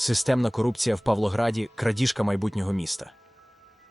Системна корупція в Павлограді крадіжка майбутнього міста.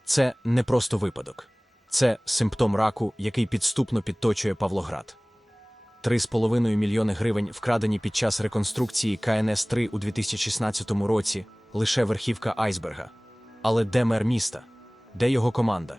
Це не просто випадок, це симптом раку, який підступно підточує Павлоград. 3,5 мільйони гривень вкрадені під час реконструкції КНС 3 у 2016 році лише верхівка айсберга. Але де мер міста? Де його команда?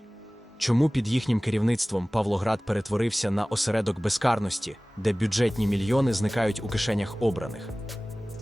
Чому під їхнім керівництвом Павлоград перетворився на осередок безкарності, де бюджетні мільйони зникають у кишенях обраних?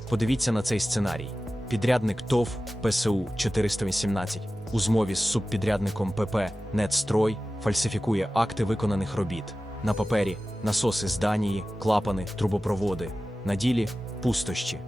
Подивіться на цей сценарій. Підрядник ТОВ ПСУ 418 у змові з субпідрядником ПП «Нетстрой» фальсифікує акти виконаних робіт. На папері насоси з Данії, клапани, трубопроводи. На ділі пустощі.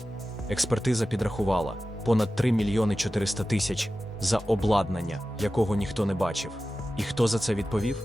Експертиза підрахувала понад 3 мільйони 400 тисяч за обладнання, якого ніхто не бачив. І хто за це відповів?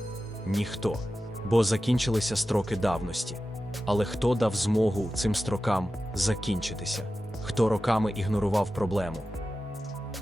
Ніхто. Бо закінчилися строки давності. Але хто дав змогу цим строкам закінчитися? Хто роками ігнорував проблему?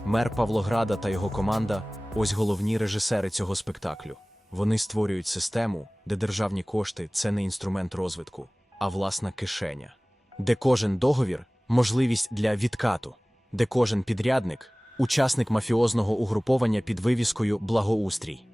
Мер Павлограда та його команда ось головні режисери цього спектаклю. Вони створюють систему, де державні кошти це не інструмент розвитку, а власна кишеня, де кожен договір можливість для відкату, де кожен підрядник учасник мафіозного угруповання під вивіскою благоустрій.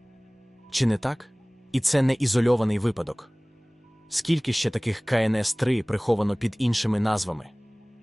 Чи не так? І це не ізольований випадок. Скільки ще таких КНС-3 приховано під іншими назвами?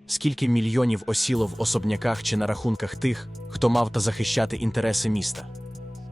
Скільки мільйонів осіло в особняках чи на рахунках тих, хто мав та захищати інтереси міста?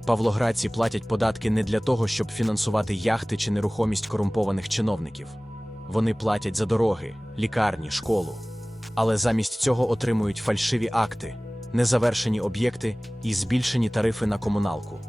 Павлоградці платять податки не для того, щоб фінансувати яхти чи нерухомість корумпованих чиновників. Вони платять за дороги, лікарні, школу. Але замість цього отримують фальшиві акти, незавершені об'єкти і збільшені тарифи на комуналку.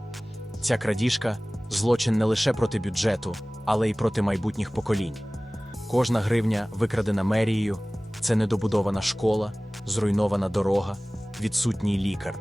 Ця крадіжка злочин не лише проти бюджету, але й проти майбутніх поколінь. Кожна гривня, викрадена мерією, це недобудована школа, зруйнована дорога, відсутній лікар.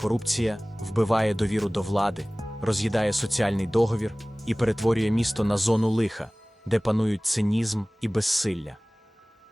Корупція вбиває довіру до влади, роз'їдає соціальний договір і перетворює місто на зону лиха, де панують цинізм і безсилля.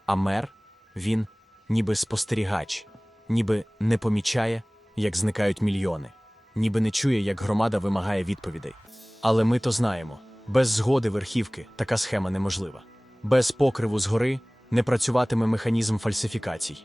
А мер він ніби спостерігач, ніби не помічає, як зникають мільйони, ніби не чує, як громада вимагає відповідей. Але ми то знаємо: без згоди верхівки така схема неможлива. Без покриву згори не працюватиме механізм фальсифікацій.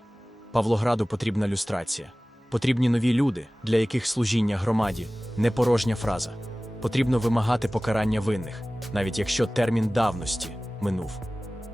Павлограду потрібна люстрація. Потрібні нові люди, для яких служіння громаді не порожня фраза. Потрібно вимагати покарання винних, навіть якщо термін давності минув.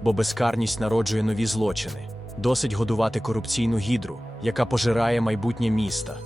Бо безкарність народжує нові злочини. Досить годувати корупційну гідру, яка пожирає майбутнє міста.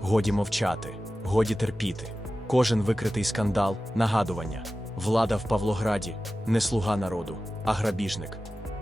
Годі мовчати, годі терпіти. Кожен викритий скандал, нагадування. Влада в Павлограді не слуга народу, а грабіжник.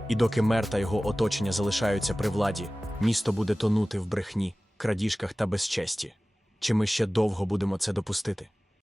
І доки мер та його оточення залишаються при владі, місто буде тонути в брехні, крадіжках та безчесті. Чи ми ще довго будемо це допустити?